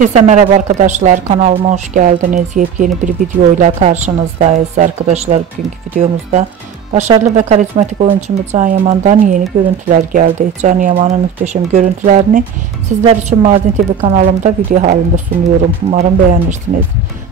Herkese merhaba arkadaşlar kanalıma hoş geldiniz. Yepyeni bir video ile karşınızdayız arkadaşlar. Bugünkü videomuzda başarılı ve karizmatik oyuncumuz Can Yaman'dan yeni görüntüler geldi. Can Yaman'ın muhteşem görüntülerini sizler için Mazin TV kanalımda video halinde sunuyorum. Umarım beğenirsiniz.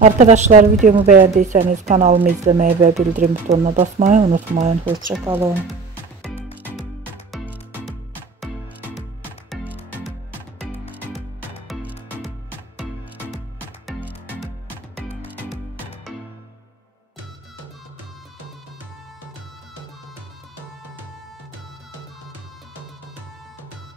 Arkadaşlar videomu beğendiyseniz kanalımı izlemeyi ve bildirim butonuna basmayı unutmayın. Hoşçakalın.